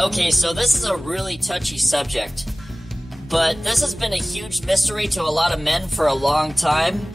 Okay, so this is a really touchy subject, but this has been a huge mystery to a lot of men for a long time,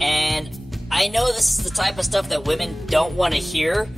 and I know this is the type of stuff that women don't want to hear,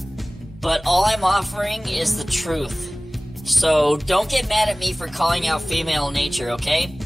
but all I'm offering is the truth. So don't get mad at me for calling out female nature, okay?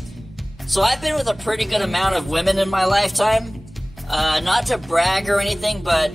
So I've been with a pretty good amount of women in my lifetime. Uh, not to brag or anything, but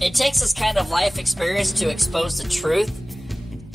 it takes this kind of life experience to expose the truth.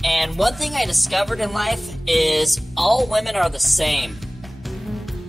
And one thing I discovered in life is all women are the same.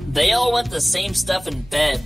They all want the same stuff in bed.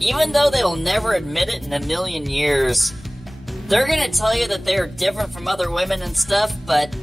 Even though they'll never admit it in a million years. They're gonna tell you that they're different from other women and stuff, but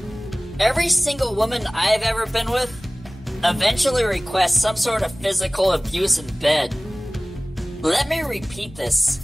every single woman I've ever been with eventually requests some sort of physical abuse in bed. Let me repeat this.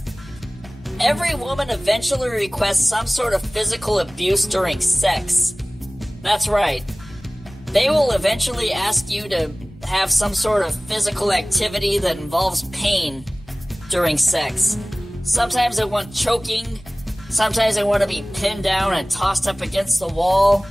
Every woman eventually requests some sort of physical abuse during sex. That's right. They will eventually ask you to have some sort of physical activity that involves pain during sex. Sometimes they want choking, sometimes they want to be pinned down and tossed up against the wall.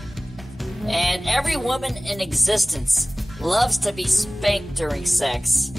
And every woman in existence loves to be spanked during sex.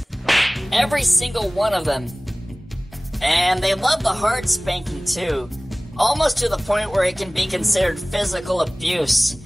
Every single one of them. And they love the hard spanking too. Almost to the point where it can be considered physical abuse.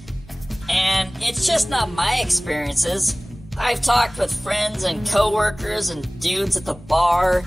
And it's just not my experiences. I've talked with friends and coworkers and dudes at the bar,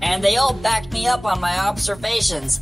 and they all backed me up on my observations.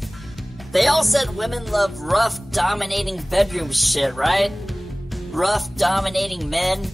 They all said women love rough, dominating bedroom shit, right? Rough, dominating men.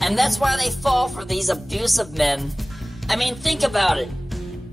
And that's why they fall for these abusive men. I mean, think about it.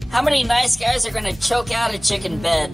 How many nice guys are gonna choke out a chick in bed?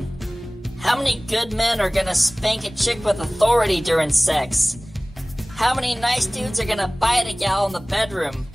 How many good men are gonna spank a chick with authority during sex? How many nice dudes are gonna bite a gal in the bedroom?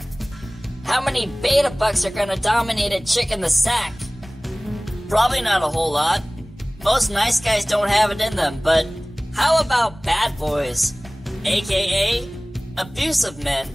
How many beta bucks are gonna dominate a chick in the sack? Probably not a whole lot. Most nice guys don't have it in them, but how about bad boys? AKA abusive men.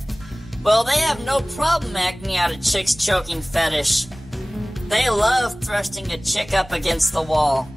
Well, they have no problem acting out a chick's choking fetish. They love thrusting a chick up against the wall.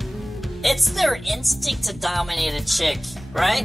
It's their instinct to dominate a chick, right?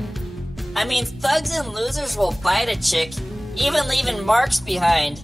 I mean, thugs and losers will bite a chick, even leaving marks behind.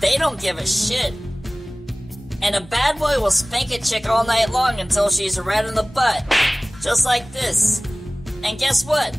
They don't give a shit. And a bad boy will spank a chick all night long until she's red in the butt. Just like this. And guess what?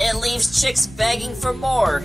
It leaves chicks begging for more.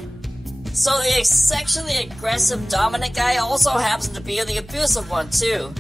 So the sexually aggressive dominant guy also happens to be the abusive one, too.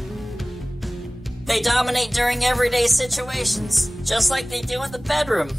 They dominate during everyday situations, just like they do in the bedroom.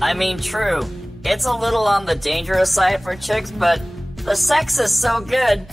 I mean, true, it's a little on the dangerous side for chicks, but the sex is so good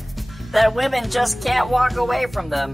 that women just can't walk away from them.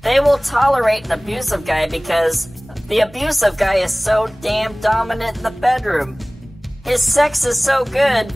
They will tolerate an abusive guy because the abusive guy is so damn dominant in the bedroom. His sex is so good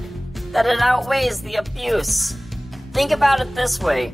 that it outweighs the abuse. Think about it this way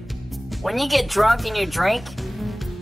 when you get drunk and you drink,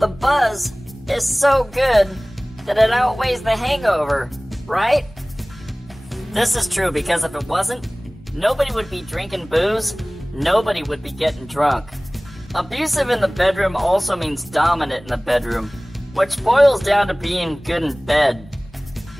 the buzz is so good that it outweighs the hangover, right? This is true because if it wasn't, nobody would be drinking booze, nobody would be getting drunk. Abusive in the bedroom also means dominant in the bedroom, which boils down to being good in bed.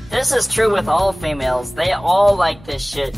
This is true with all females, they all like this shit.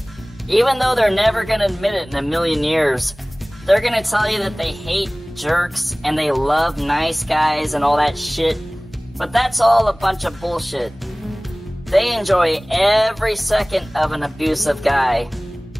Even though they're never gonna admit it in a million years, they're gonna tell you that they hate jerks and they love nice guys and all that shit, but that's all a bunch of bullshit. They enjoy every second of an abusive guy,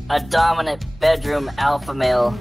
a dominant bedroom alpha male.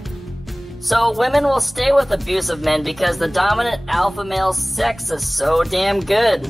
So women will stay with abusive men because the dominant alpha male sex is so damn good.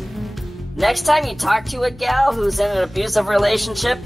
Next time you talk to a gal who's in an abusive relationship,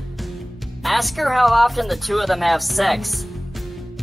ask her how often the two of them have sex.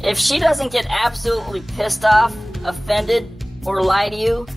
If she doesn't get absolutely pissed off, offended, or lie to you,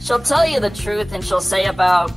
she'll tell you the truth and she'll say about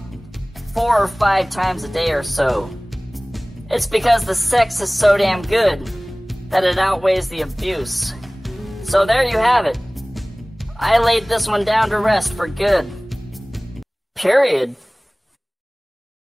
four or five times a day or so. It's because the sex is so damn good that it outweighs the abuse. So there you have it. I laid this one down to rest for good. Period.